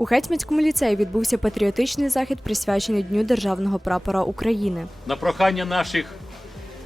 У Гетьманському ліцеї відбувся патріотичний захід, присвячений Дню державного прапора України. на прохання наших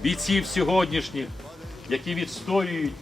бійців сьогоднішніх, які відстоюють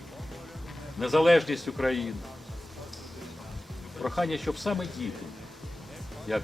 незалежність України. Прохання, щоб саме діти, як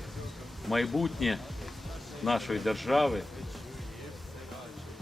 майбутнє нашої держави,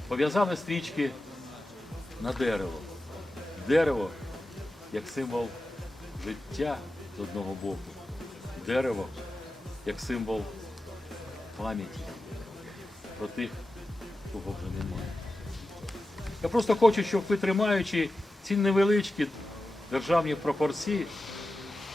пов'язали стрічки на дерево. Дерево як символ життя з одного боку, дерево як символ пам'яті про тих, кого вже немає. Я просто хочу, щоб ви тримаючи ці невеличкі державні пропорції,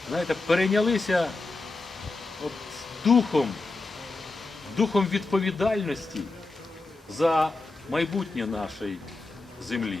знаєте, перейнялися от духом, духом відповідальності за майбутнє нашої землі,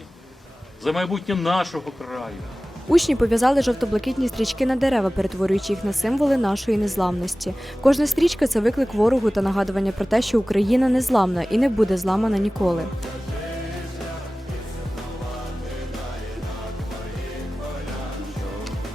за майбутнє нашого краю. Учні пов'язали жовто-блакитні стрічки на дерева, перетворюючи їх на символи нашої незламності. Кожна стрічка це виклик ворогу та нагадування про те, що Україна незламна і не буде зламана ніколи.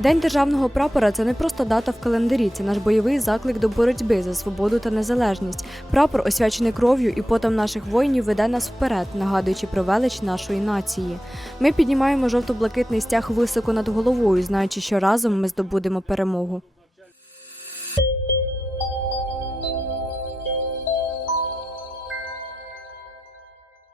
День державного прапора це не просто дата в календарі, це наш бойовий заклик до боротьби за свободу та незалежність. Прапор, освячений кров'ю і потом наших воїнів, веде нас вперед, нагадуючи про велич нашої нації. Ми піднімаємо жовто-блакитний стяг високо над головою, знаючи, що разом ми здобудемо перемогу.